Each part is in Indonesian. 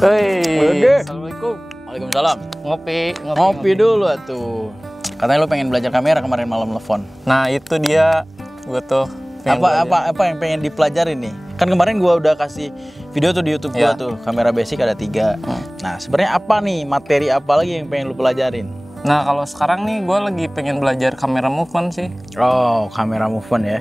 Hei, Oke. assalamualaikum. Waalaikumsalam. Ngopi, ngopi, Ngopi dulu tuh. Katanya lu pengen belajar kamera kemarin malam telepon. Nah itu dia, gue tuh. pengen Apa belajar. apa apa yang pengen dipelajarin nih? Kan kemarin gua udah kasih video tuh di YouTube gua Ya. tuh, kamera basic ada tiga. Nah sebenarnya apa nih materi apa lagi yang pengen lu pelajarin? Nah kalau sekarang nih gue lagi pengen belajar kamera movement sih. Oh kamera movement ya,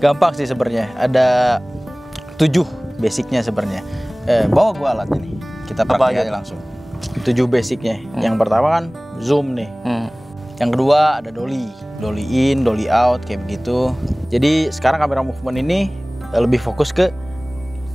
gampang sih sebenarnya. Ada tujuh basicnya sebenarnya. Eh, bawa gua alat ini, kita praktek aja langsung. Tujuh basicnya. Yang pertama kan zoom nih. Hmm. Yang kedua ada dolly, dolly in, dolly out kayak begitu. Jadi sekarang kamera movement ini eh, lebih fokus ke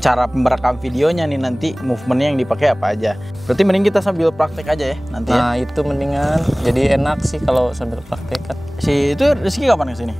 cara merekam videonya nih nanti movementnya yang dipakai apa aja. Berarti mending kita sambil praktek aja ya nanti ya. Nah itu mendingan. Jadi enak sih kalau sambil praktek kan. Si itu Rizky kapan ke sini?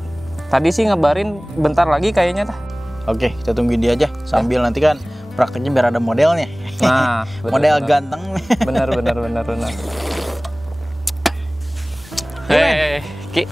Tadi sih ngabarin bentar lagi kayaknya tah. Oke kita tungguin dia aja sambil nanti kan prakteknya biar ada modelnya. Nah, bener, Model bener. ganteng. Bener bener bener bener. Hei, Ki.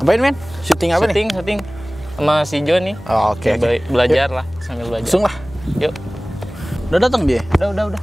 Apain men? Syuting apa nih? syuting, syuting sama si Jo nih. Oh, Oke. oke. Be- Belajar lah, sambil belajar. Langsung lah. Yuk. Udah datang dia. Udah, udah, udah.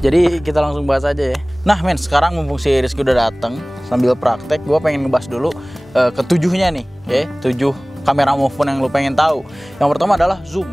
Jadi kita langsung bahas aja ya. Nah men, sekarang mumpung si Rizky udah datang sambil praktek, gue pengen ngebahas dulu eh, ketujuhnya nih, ya. Tujuh kamera movement yang lu pengen tahu. Yang pertama adalah zoom.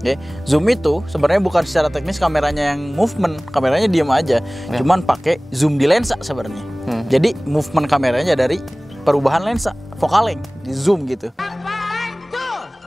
Ya, zoom itu sebenarnya bukan secara teknis kameranya yang movement, kameranya diam aja, cuman pakai zoom di lensa sebenarnya. Hmm. Jadi movement kameranya dari perubahan lensa, focal length di zoom gitu.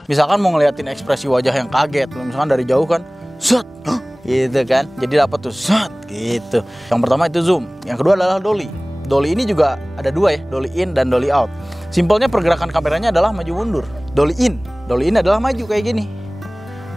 Misalkan mau ngeliatin ekspresi wajah yang kaget, misalkan dari jauh kan, set, hah, gitu kan. Jadi dapat tuh set, gitu. Yang pertama itu zoom, yang kedua adalah dolly. Dolly ini juga ada dua ya, dolly in dan dolly out. Simpelnya pergerakan kameranya adalah maju mundur. Dolly in, dolly in adalah maju kayak gini.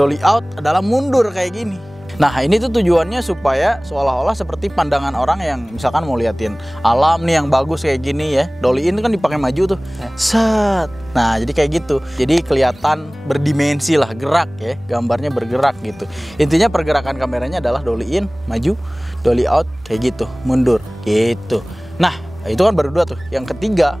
Dolly out adalah mundur kayak gini. Nah ini tuh tujuannya supaya seolah-olah seperti pandangan orang yang misalkan mau liatin alam nih yang bagus kayak gini ya. Dolly in kan dipakai maju tuh. Set. Nah jadi kayak gitu. Jadi kelihatan berdimensi lah gerak ya. Gambarnya bergerak gitu. Intinya pergerakan kameranya adalah dolly in, maju, dolly out kayak gitu, mundur gitu. Nah itu kan baru dua tuh. Yang ketiga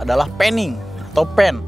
adalah panning atau pan.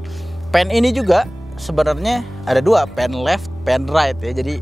Pan ini juga sebenarnya ada dua, pan left, pan right ya. Jadi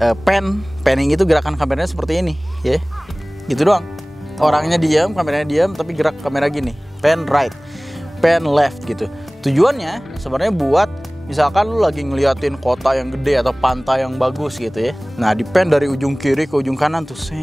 eh, pan, panning itu gerakan kameranya seperti ini, ya. Gitu doang. Orangnya diam, kameranya diam, tapi gerak kamera gini. Pan right, pan left gitu. Tujuannya sebenarnya buat misalkan lu lagi ngeliatin kota yang gede atau pantai yang bagus gitu ya. Nah, di pan dari ujung kiri ke ujung kanan tuh, set.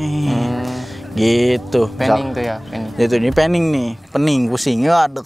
Gitu. Misal- Penning tuh ya, penning. itu ini penning nih, pening, pusing. Aduh.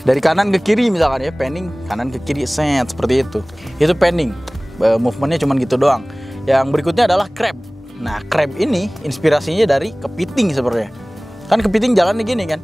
Dari kanan ke kiri misalkan ya, penning, kanan ke kiri set seperti itu. Itu penning. Eh, movementnya cuma gitu doang. Yang berikutnya adalah crab. Nah, crab ini inspirasinya dari kepiting sebenarnya. Kan kepiting jalannya gini kan?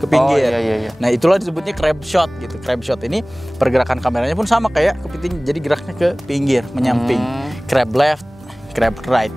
Ke pinggir. Oh, iya, iya, iya. Nah, itulah disebutnya crab shot gitu. Crab shot ini pergerakan kameranya pun sama kayak kepiting, jadi geraknya ke pinggir, menyamping. Hmm. Crab left, crab right.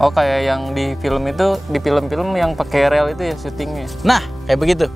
Oh kayak yang di film itu, di film-film yang pakai rel itu ya syutingnya. Nah, kayak begitu.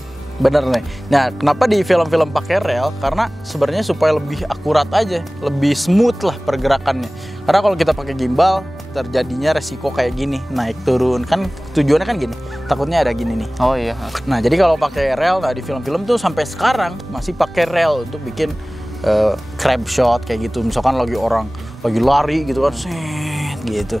Bener nih. Nah, kenapa di film-film pakai rel? Karena sebenarnya supaya lebih akurat aja, lebih smooth lah pergerakannya. Karena kalau kita pakai gimbal, terjadinya resiko kayak gini, naik turun. Kan tujuannya kan gini. Takutnya ada gini nih. Oh iya. Nah, jadi kalau pakai rel, nah di film-film tuh sampai sekarang masih pakai rel untuk bikin eh, crab shot kayak gitu. Misalkan lagi orang lagi lari gitu kan, set gitu.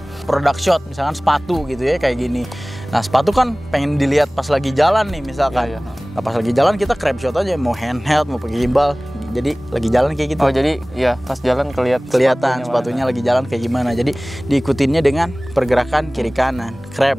Product shot, misalkan sepatu gitu ya kayak gini. Nah, sepatu kan pengen dilihat pas lagi jalan nih misalkan. Iya, iya. Nah, pas lagi jalan kita crab shot aja, mau handheld, mau pakai gimbal. Jadi lagi jalan kayak gitu Oh jadi ya pas jalan kelihatan kelihatan sepatunya lagi jalan kayak gimana. Jadi diikutinnya dengan pergerakan kiri kanan, crab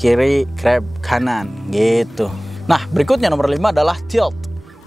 kiri, crab kanan gitu. Nah, berikutnya nomor 5 adalah tilt.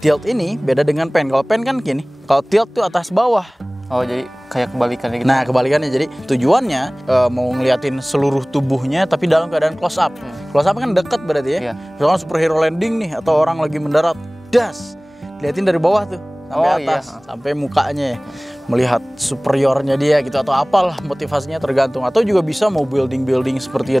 Tilt ini beda dengan pen. Kalau pen kan gini, kalau tilt tuh atas bawah. Oh jadi kayak kebalikannya gitu. Nah, kebalikannya jadi tujuannya eh, mau ngeliatin seluruh tubuhnya tapi dalam keadaan close up. Close up kan deket berarti ya. Iya. Misalkan superhero landing nih atau orang lagi mendarat, das. Liatin dari bawah tuh sampai Oh, iya. atas, sampai mukanya ya. Melihat superiornya dia gitu atau apalah motivasinya tergantung atau juga bisa mau building-building seperti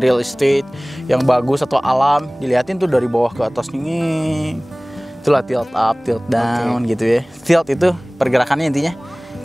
real estate yang bagus atau alam diliatin tuh dari bawah ke atas nih. Itulah tilt up, tilt down gitu ya. Tilt itu pergerakannya intinya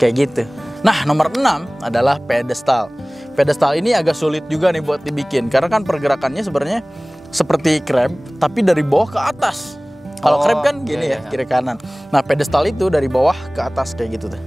kayak gitu. Nah, nomor 6 adalah pedestal. Pedestal ini agak sulit juga nih buat dibikin karena kan pergerakannya sebenarnya seperti crab tapi dari bawah ke atas. Kalau Oh, crab kan gini iya, ya, iya. kiri kanan. Nah, pedestal itu dari bawah ke atas kayak gitu tuh.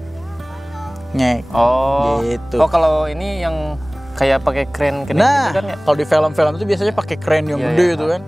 Nyek. Oh. Gitu. Oh kalau ini yang kayak pakai crane kayak Nah, gitu kan ya? kalau di film-film itu biasanya pakai crane yang Iya, gede iya. itu kan.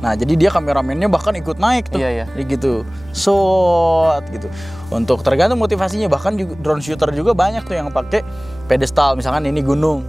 Nah, jadi dia kameramennya bahkan ikut naik tuh. Iya, iya. Jadi gitu. Shot gitu. Untuk tergantung motivasinya bahkan juga drone shooter juga banyak tuh yang pakai pedestal. Misalkan ini gunung.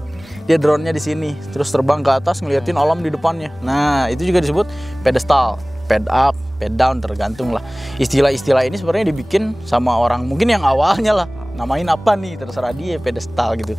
Dia drone-nya di sini, terus terbang ke atas ngeliatin Hmm. alam di depannya. Nah, itu juga disebut pedestal. Ped up, ped down tergantung lah. Istilah-istilah ini sebenarnya dibikin sama orang mungkin yang awalnya lah. Namain apa nih terserah dia pedestal gitu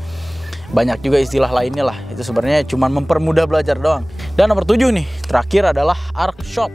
banyak juga istilah lainnya lah itu sebenarnya cuma mempermudah belajar doang dan nomor tujuh nih terakhir adalah arc shot.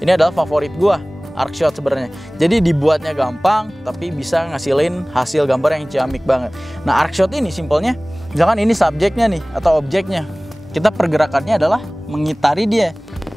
Ini adalah favorit gua arc shot sebenarnya. Jadi dibuatnya gampang tapi bisa ngasilin hasil gambar yang ciamik banget. Nah arc shot ini simpelnya misalkan ini subjeknya nih atau objeknya. Kita pergerakannya adalah mengitari dia.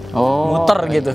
Oh. muter gitu.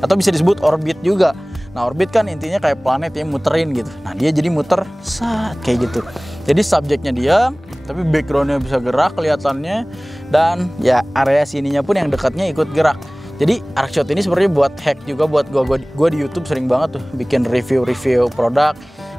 Atau bisa disebut orbit juga. Nah orbit kan intinya kayak planet yang muterin gitu. Nah dia jadi muter saat kayak gitu. Jadi subjeknya dia tapi backgroundnya bisa gerak kelihatannya dan ya area sininya pun yang dekatnya ikut gerak. Jadi Arcshot ini sebenarnya buat hack juga buat gua gua, gua di YouTube sering banget tuh bikin review-review produk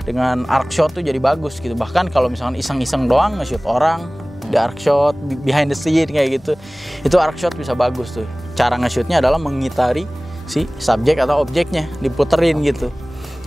dengan Arcshot tuh jadi bagus gitu. Bahkan kalau misalkan iseng-iseng doang nge-shoot orang di arc shot be- behind the scene kayak gitu itu arc shot bisa bagus tuh. Cara nge-shootnya adalah mengitari si subjek atau objeknya diputerin gitu.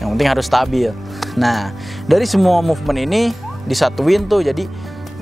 Yang penting harus stabil. Nah dari semua movement ini disatuin tuh. Jadi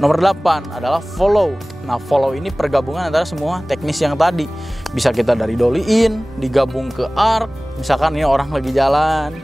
nomor 8 adalah follow nah follow ini pergabungan antara semua teknis yang tadi bisa kita dari dolly in digabung ke arc misalkan ini orang lagi jalan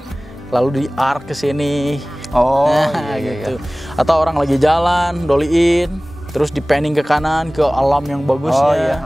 lalu di arc ke sini Oh, Nah, iya, iya, gitu. Atau orang lagi jalan, dolly in, terus di panning ke kanan ke alam yang bagusnya. Oh, iya.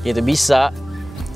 Gitu bisa.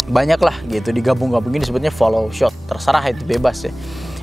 Banyak lah gitu digabung-gabungin disebutnya follow shot. Terserah itu bebas ya.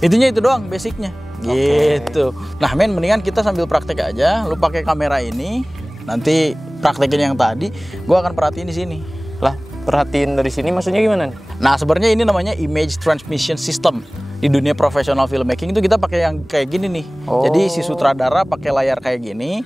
Intinya itu doang basicnya. Gitu. Nah, men mendingan kita sambil praktek aja. Lu pakai kamera ini, nanti praktekin yang tadi, gua akan perhatiin di sini. Lah, perhatiin dari sini maksudnya gimana? nih? Nah, sebenarnya ini namanya image transmission system. Di dunia profesional filmmaking itu kita pakai yang kayak gini nih. Oh. Jadi si sutradara pakai layar kayak gini.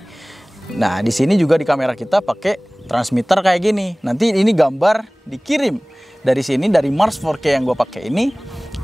Nah, di sini juga di kamera kita pakai transmitter kayak gini. Nanti ini gambar dikirim dari sini dari Mars 4K yang gue pakai ini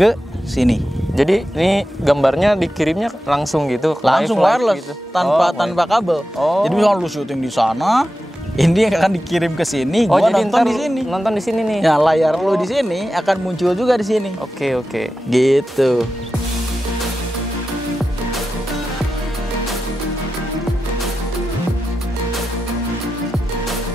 ke sini. Jadi ini gambarnya dikirimnya langsung gitu, Langsung live- wireless gitu. tanpa Oh, tanpa kabel. Oh. Jadi misalnya lu syuting di sana, ini akan dikirim ke sini, Oh, gua jadi nonton di sini. Nonton di sini nih. Nah, layar lu di sini akan muncul juga di sini. Oke, oke. Gitu.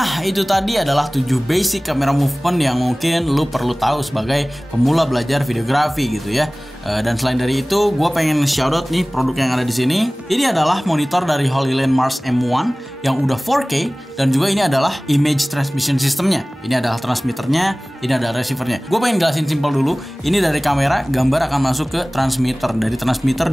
Nah, itu tadi adalah 7 basic kamera movement yang mungkin lu perlu tahu sebagai pemula belajar videografi gitu ya. Eh, dan selain dari itu, gue pengen shoutout nih produk yang ada di sini. Ini adalah monitor dari Holyland Mars M1 yang udah 4K dan juga ini adalah image transmission systemnya. Ini adalah transmitternya, ini ada receivernya. Gue pengen jelasin simpel dulu. Ini dari kamera, gambar akan masuk ke transmitter. Dari transmitter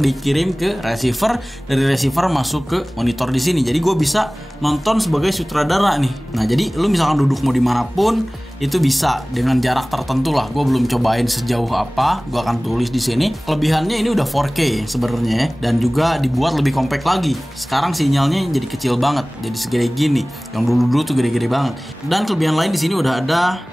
dikirim ke receiver, dari receiver masuk ke monitor di sini. Jadi gue bisa nonton sebagai sutradara nih. Nah jadi lu misalkan duduk mau di mana pun itu bisa dengan jarak tertentu lah. Gue belum cobain sejauh apa. Gue akan tulis di sini. Kelebihannya ini udah 4K sebenarnya ya. dan juga dibuat lebih compact lagi. Sekarang sinyalnya jadi kecil banget, jadi segede gini. Yang dulu dulu tuh gede-gede banget. Dan kelebihan lain di sini udah ada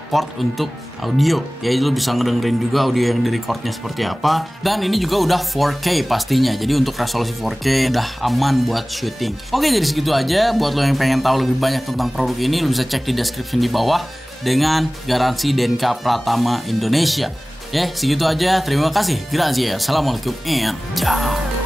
port untuk audio. Ya lu bisa ngedengerin juga audio yang di recordnya seperti apa. Dan ini juga udah 4K pastinya. Jadi untuk resolusi 4K udah aman buat syuting. Oke jadi segitu aja. Buat lo yang pengen tahu lebih banyak tentang produk ini, lo bisa cek di description di bawah dengan garansi Denka Pratama Indonesia. Ya, segitu aja. Terima kasih. Gracias. Assalamualaikum and ciao.